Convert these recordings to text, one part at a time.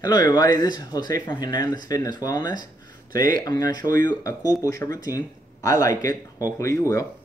Hello everybody, this is Jose from Hernandez Fitness Wellness. Today I'm going to show you a cool push-up routine. I like it, hopefully you will.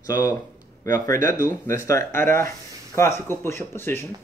So without further ado, let's start at a classical push-up position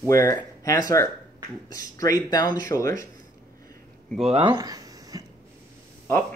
where hands are straight down the shoulders. Go down, up,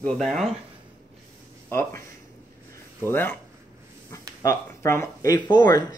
go down, up, go down, up. From a forward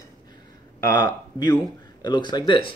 uh, view, it looks like this.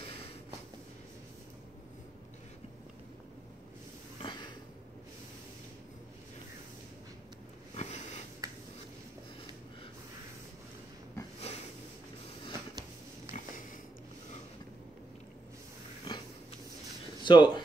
So,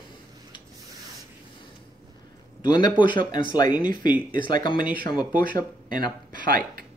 doing the push-up and sliding your feet is like a combination of a push-up and a pike.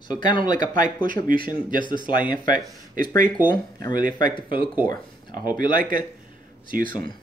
So kind of like a pike push-up using just the sliding effect. It's pretty cool and really effective for the core. I hope you like it. See you soon.